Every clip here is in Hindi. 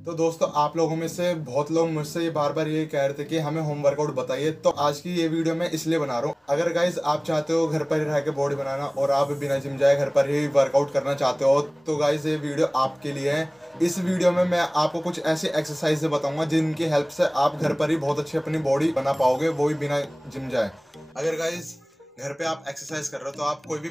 तो दोस्तों, आप लोगों में से बहुत लोग मुझसे ये बार बार ये कह रहे थे कि हमें होम वर्कआउट बताइए। तो आज की ये वीडियो मैं इसलिए बना रहा हूँ। अगर गाइज़ आप चाहते हो घर पर ही रह के बॉडी बनाना और आप बिना जिम जाए घर पर ही वर्कआउट करना चाहते हो तो गाइज़ ये वीडियो आपके लिए है। इस वीडियो में मैं आपको कुछ ऐसी एक्सरसाइज बताऊँगा जिनकी हेल्प से आप घर पर ही बहुत अच्छी अपनी बॉडी बना पाओगे, वो भी बिना जिम जाए। अगर गाइज़ घर पे आप एक्सरसाइज कर रहे हो तो आप कोई भी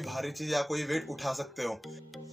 भारी चीज़ या कोई वेट उठा सकते हो।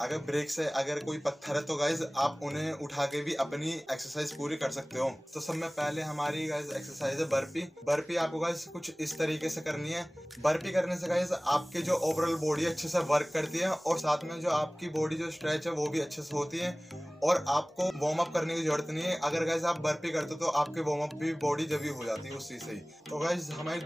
अगर ब्रेक से अगर कोई पत्थर है तो गाइज़ आप उन्हें उठा के भी अपनी एक्सरसाइज पूरी कर सकते हो। तो सब में पहले हमारी गाइज़ एक्सरसाइज है बर्पी बर्पी आपको गाइज़ कुछ इस तरीके से करनी है। बर्पी करने से गाइज़ आपकी जो ओवरऑल बॉडी अच्छे से वर्क करती है और साथ में जो आपकी बॉडी जो स्ट्रेच है, वो भी अच्छे से होती है। और आपको वार्म अप करने की ज़रूरत नहीं है। अगर गैस आप बर्फ़ी करते हो तो आपके वार्म अप भी बॉडी जब हो जाती है उस चीज़ से ही। तो गैस हमारी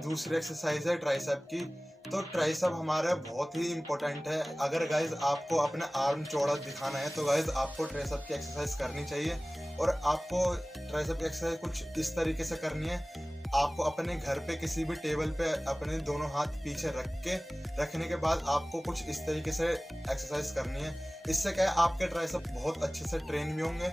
दूसरी एक्सरसाइज है ट्राइसेप की। तो ट्राइसेप हमारा बहुत ही इंपॉर्टेंट है। अगर गाइज़ आपको अपना आर्म चौड़ा दिखाना है तो गाइज़ आपको ट्राइसेप की एक्सरसाइज करनी चाहिए। और आपको ट्राइसेप की एक्सरसाइज कुछ इस तरीके से करनी है आपको अपने घर पे किसी भी टेबल पे अपने दोनों हाथ पीछे रख के रखने के बाद आपको कुछ इस तरीके से एक्सरसाइज करनी है। इससे क्या है, आपके ट्राइसेप बहुत अच्छे से ट्रेन भी होंगे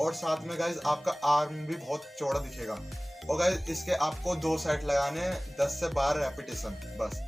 और साथ में गाइज़ आपका आर्म भी बहुत चौड़ा दिखेगा। और गाइज़ इसके आपको दो सेट लगाने हैं, दस से बारह रेपिटेशन बस।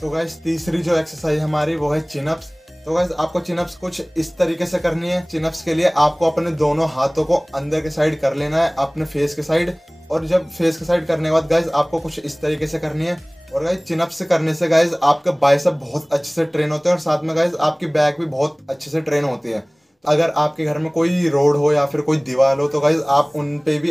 तो गाइज़ तीसरी जो एक्सरसाइज हमारी वो है चिनअप्स तो गाइज़ आपको चिनअप्स कुछ इस तरीके से करनी है। चिनअप्स के लिए आपको अपने दोनों हाथों को अंदर के साइड कर लेना है, अपने फेस के साइड और जब फेस के साइड करने के बाद गाइज़ आपको कुछ इस तरीके से करनी है। और गाइज़ चिनअप्स करने से गाइज़ आपका बाइसेप बहुत अच्छे से ट्रेन होते हैं और साथ में गाइज़ आपकी बैक भी बहुत अच्छे से ट्रेन होती है। अगर आपके घर में कोई रोड हो या फिर कोई दीवार हो तो गाइज़ आप उन पे भी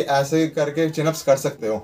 ऐसे करके चिनअप्स कर सकते हो।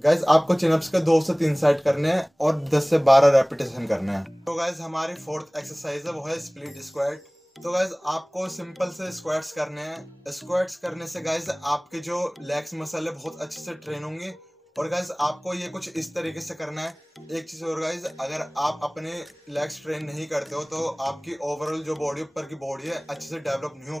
गाइज़ आपको चिनअप्स के दो से तीन साइड करने हैं और दस से बारह रेपिटेशन करने हैं। तो गाइज़ हमारी फोर्थ एक्सरसाइज है, वो है स्प्लिट स्क्वाट तो गाइज़ आपको सिंपल से स्क्वाट्स करने हैं। स्क्वाट्स करने से गाइज़ आपके जो लेग्स मसल है, बहुत अच्छे से ट्रेन होंगे। और गाइज़ आपको ये कुछ इस तरीके से करना है। एक चीज़ और गाइज़ अगर आप अपने लेग्स ट्रेन नहीं करते हो तो आपकी ओवरऑल जो बॉडी ऊपर की बॉडी है, अच्छे से डेवलप नहीं हो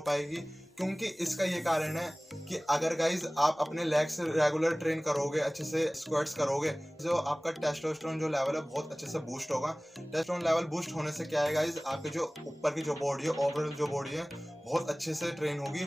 पाएगी। क्योंकि इसका ये कारण है कि अगर गाइज़ आप अपने लेग्स रेगुलर ट्रेन करोगे, अच्छे से स्क्वाट्स करोगे जो आपका टेस्टोस्टेरोन जो लेवल है, बहुत अच्छे से बूस्ट होगा। टेस्टोस्टेरोन लेवल बूस्ट होने से क्या है गाइज़ आपके जो ऊपर की जो बॉडी है ओवरऑल जो बॉडी है, बहुत अच्छे से ट्रेन होगी।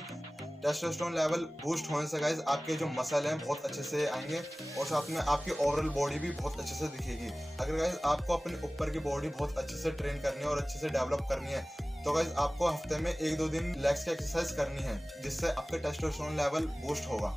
टेस्टोस्टेरोन लेवल बूस्ट होने से गाइज़ आपके जो मसल हैं बहुत अच्छे से आएँगे और साथ में आपकी ओवरऑल बॉडी भी बहुत अच्छे से दिखेगी। अगर गाइज़ आपको अपने ऊपर की बॉडी बहुत अच्छे से ट्रेन करनी है और अच्छे से डेवलप करनी है तो गाइज़ आपको हफ़्ते में एक दो दिन लेग्स की एक्सरसाइज करनी है, जिससे आपके टेस्टोस्टेरोन लेवल बूस्ट होगा।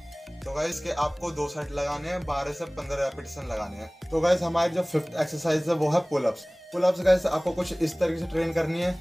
तो गाइज़ के आपको दो सेट लगाने हैं, बारह से पंद्रह रेपिटेशन लगाने हैं। तो गाइज़ हमारी जो फिफ्थ एक्सरसाइज है, वो है पुलअप्स पुलअप्स गाइज़ आपको कुछ इस तरीके से ट्रेन करनी है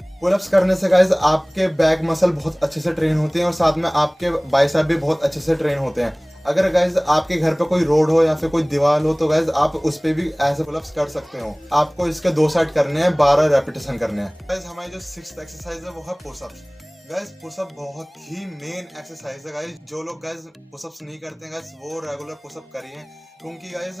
पुलअप्स करने से गाइज़ आपके बैक मसल बहुत अच्छे से ट्रेन होते हैं और साथ में आपके बाइसाप भी बहुत अच्छे से ट्रेन होते हैं। अगर गाइज़ आपके घर पे कोई रोड हो या फिर कोई दीवार हो तो गाइज़ आप उस पर भी ऐसे पुलअप्स कर सकते हो। आपको इसके दो साइड करने हैं, बारह रेपिटेशन करने हैं। गाइज़ हमारी जो सिक्स एक्सरसाइज है, वो है पुशअप्स गाइज़ पुशअप बहुत ही मेन एक्सरसाइज है गाइज़ जो लोग गाइज़ पुशअप्स नहीं करते हैं गाइज़ वो रेगुलर पुशअप करिए क्योंकि गाइज़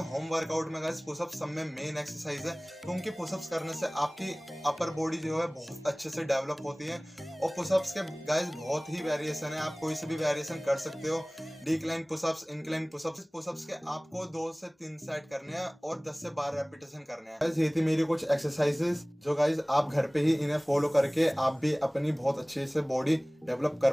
होम वर्कआउट में गाइज़ पुशअप सब में मेन एक्सरसाइज है. क्योंकि पुशअप्स करने से आपकी अपर बॉडी जो है बहुत अच्छे से डेवलप होती है. और पुशअप्स के गाइज़ बहुत ही वेरिएशन है. आप कोई से भी वेरिएशन कर सकते हो. Decline pushups incline pushups pushups के आपको दो से तीन सेट करने हैं और दस से बारह रेपिटेशन करने हैं. गाइज़ ये थी मेरी कुछ एक्सरसाइजेस जो गाइज़ आप घर पे ही इन्हें फॉलो करके आप भी अपनी बहुत अच्छे से बॉडी डेवलप कर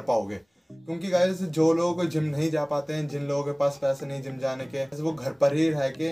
पाओगे। क्योंकि गाइस जो लोग जिम नहीं जा पाते हैं, जिन लोगों के पास पैसे नहीं जिम जाने के, वो घर पर ही रह के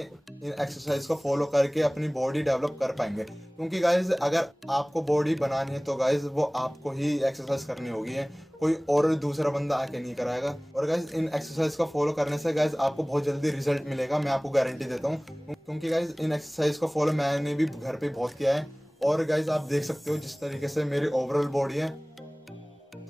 इन एक्सरसाइज को फॉलो करके अपनी बॉडी डेवलप कर पाएँगे। क्योंकि गाइज़ अगर आपको बॉडी बनानी है तो गाइज़ वो आपको ही एक्सरसाइज करनी होगी, है। कोई और दूसरा बंदा आके नहीं कराएगा। और गाइज़ इन एक्सरसाइज को फॉलो करने से गाइज़ आपको बहुत जल्दी रिज़ल्ट मिलेगा, मैं आपको गारंटी देता हूँ। क्योंकि गाइज़ इन एक्सरसाइज को फॉलो मैंने भी घर पर बहुत किया है। और गाइज़ आप देख सकते हो जिस तरीके से मेरी ओवरऑल बॉडी है।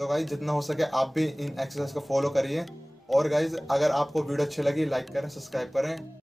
तो गाइज़ जितना हो सके आप भी इन एक्सरसाइज को फॉलो करिए। और गाइज़ अगर आपको वीडियो अच्छी लगी लाइक करें सब्सक्राइब करें।